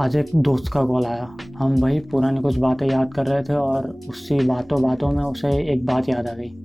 आज एक दोस्त का कॉल आया। हम वही पुरानी कुछ बातें याद कर रहे थे और उसी बातों बातों में उसे एक बात याद आ गई।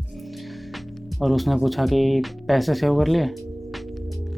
और उसने पूछा कि, पैसे सेव कर लिए?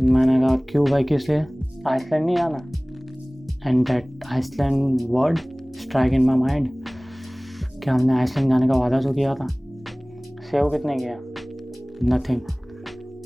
मैंने कहा, क्यों भाई, किस लिए? आइसलैंड नहीं आना and that Iceland word strike in my mind क्या हमने आइसलैंड जाने का वादा तो किया था। सेव कितने किया? नथिंग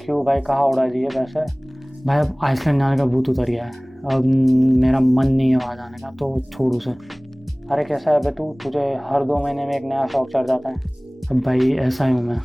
क्यों भाई, कहाँ उड़ा दिए पैसे? भाई अब आइसलैंड जाने का भूत उतर गया है। अब मेरा मन नहीं है वहाँ जाने का तो छोड़ उसे। अरे कैसा है बे तू? तुझे हर दो महीने में एक नया शौक चढ़ जाता है। अब भाई ऐसा ही हूँ मैं।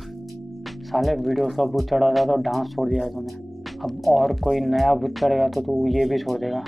साले वीडियोस का भूत चढ़ा था तो डांस छोड़ दिया तूने। अब और कोई नया भूत चढ़ेगा तो तू ये भी छोड़ देगा।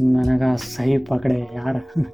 मैंने कहा, सही पकड़े यार।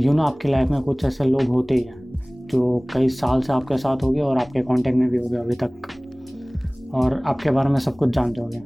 यू नो आपकी लाइफ में कुछ ऐसे लोग होते ही हैं। जो कई साल से आपके साथ हो गए और आपके कांटेक्ट में भी हो गए अभी तक। और आपके बारे में सब कुछ जानते होंगे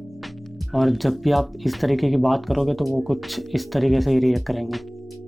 और जब भी आप इस तरीके की बात करोगे तो वो कुछ इस तरीके से ही रिएक्ट करेंगे।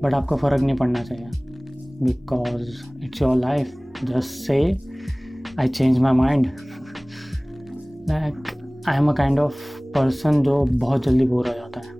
बट आपको फ़र्क नहीं पड़ना चाहिए। Because it's your life just say I change my mind like I am a kind of person जो बहुत जल्दी बोर हो जाता है।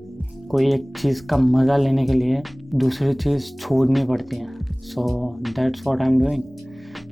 कोई एक चीज़ का मज़ा लेने के लिए दूसरी चीज़ छोड़नी पड़ती है। So that's what I am doing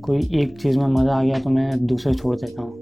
कोई एक चीज़ में मज़ा आ गया तो मैं दूसरे छोड़ देता हूँ।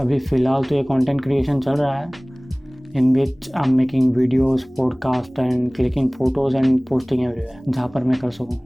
अभी फ़िलहाल तो ये कंटेंट क्रिएशन चल रहा है in which I am making videos podcast and clicking photos and posting everywhere जहाँ पर मैं कर सकूँ।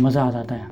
मज़ा आ जाता है।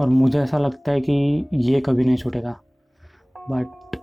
और मुझे ऐसा लगता है कि ये कभी नहीं छूटेगा। बट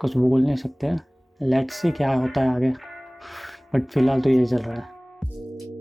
कुछ बोल नहीं सकते। लेट्स सी क्या होता है आगे। बट फ़िलहाल तो ये चल रहा है।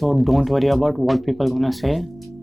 तो don't worry about what people gonna say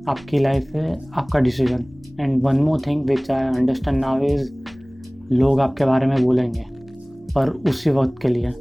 आपकी लाइफ है, आपका decision and one more thing which I understand now is लोग आपके बारे में बोलेंगे, पर उसी वक्त के लिए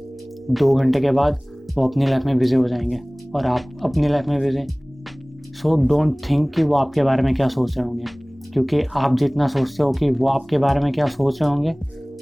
दो घंटे के बाद वो अपनी लाइफ में बिज़ी हो जाएँगे और आप अपनी लाइफ में बिज़ी सो डोंट थिंक कि वो आपके बारे में क्या सोच रहे होंगे, क्योंकि आप जितना सोचते हो कि वो आपके बारे में क्या सोच रहे होंगे,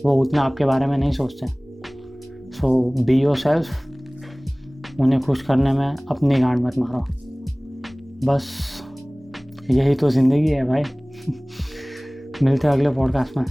वो उतना आपके बारे में नहीं सोचते. सो बी योर सेल्फ उन्हें खुश करने में अपनी गांड मत मारो। बस, यही तो ज़िंदगी है भाई। मिलते हैं अगले पॉडकास्ट में।